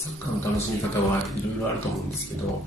サッカーの楽しみ方はいろいろあると思うんですけど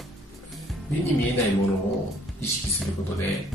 目に見えないものを意識することで、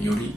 え、より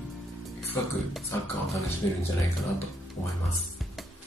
深くサッカーを楽しめるんじゃないかなと思います。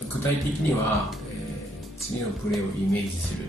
具体的には、えー、次のプレーをイメージする、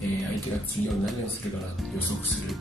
えー、相手が次を何をするかなって予測する、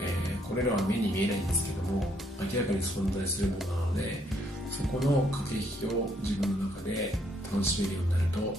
えこれらは目に見えないんですけども明らかに存在するものなのでそこの駆け引きを自分の中で楽しめるようになると、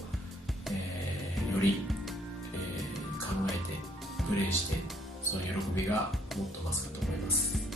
えより、プレーしてその喜びがもっと増すかと思います。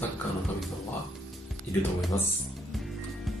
サッカーの神様はいると思います。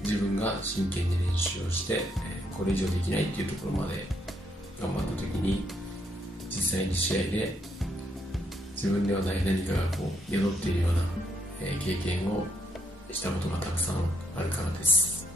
自分が真剣に練習をしてこれ以上できないっていうところまで頑張った時に実際に試合で自分ではない何かがこう宿っているような経験をしたことがたくさんあるからです。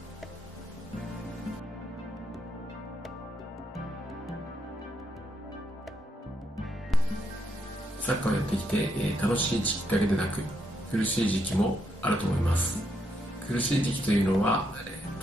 サッカーをやってきて、え楽しい時期だけでなく苦しい時期もあると思います。苦しい時期というのは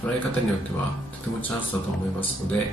捉え方によってはとてもチャンスだと思いますので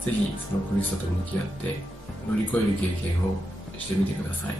ぜひその苦しさと向き合って乗り越える経験をしてみてください、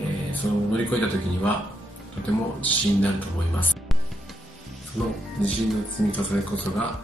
えー、その乗り越えた時にはとても自信になると思います。その自信の積み重ねこそが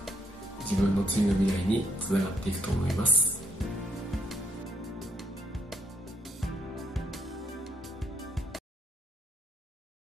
自分の次の未来につながっていくと思います。